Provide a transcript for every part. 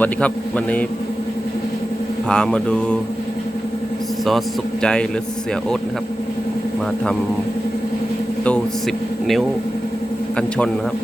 วัสดีครับ วันนี้พามาดูซอสสุขใจหรือเสียโอ๊ตนะครับ มาทำตู้ 10 นิ้วกันชนนะครับ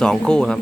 สองคู่ครับ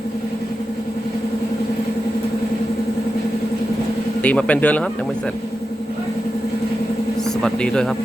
ตีมาเป็นเดือนแล้วครับ ยังไม่เสร็จ สวัสดีด้วยครับ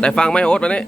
ได้ฟังไหมโอ๊ตวันนี้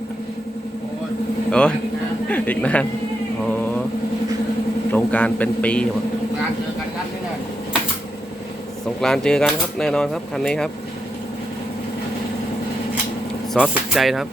โอ้ยโอ้ยอีกนานโอ้โครงการเป็นปีครับการเจอกันนัดนี่แหละสงกรานต์เจอกันครับแน่นอนครับคันนี้ครับ ซอสสุขใจนะครับ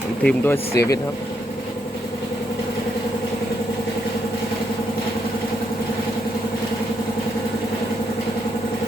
ผมทีมด้วยเสียวิทย์ครับ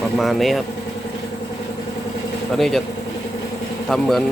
ประมาณนี้ครับ ตอนนี้จะทำเหมือน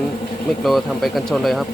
มิกโลทำไปกันชนเลยครับ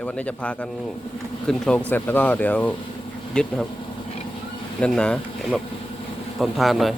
ดี๋ยววันนี้จะพากันขึ้นโครงเสร็จแล้วก็เดี๋ยวยึดนะครับแน่นหนาสำหรับต้นทานหน่อย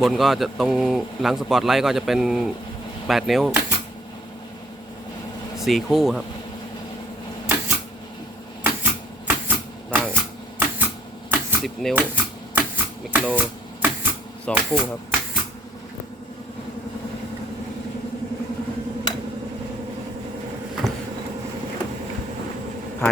บนก็จะตรงหลังสปอตไลท์ก็จะเป็น 8 นิ้ว 4 คู่ครับล่าง 10 นิ้ว มิกโล2คู่ครับ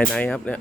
ายในครับเนี่ย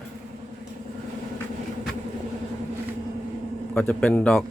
ก็จะเป็นดอก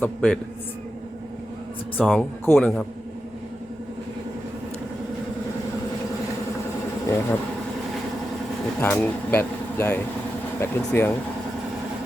สเปด12คู่หนึ่งครับ เนี่ยครับฐานแบตใหญ่ แบตเครื่องเสียง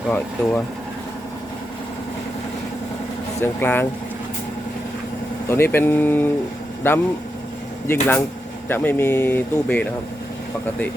ก็อีกตัว เสียงกลาง ตัวนี้เป็นดัมยิงหลังจะไม่มีตู้เบสนะครับ ปกติ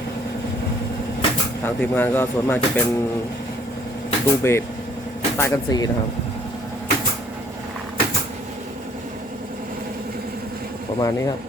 ทางทีมงานก็ส่วนมากจะเป็นตูเบดใต้กันซีนะครับ ประมาณนี้ครับ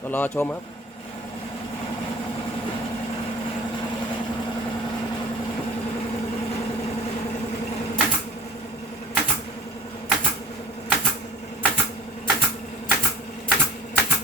ก็รอชมครับ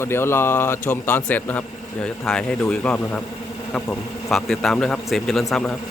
ก็เดี๋ยวรอชมตอนเสร็จนะครับ เดี๋ยวจะถ่ายให้ดูอีกรอบนะครับ ครับผมฝากติดตามด้วยครับเสียมเจริญทรัพย์นะครับ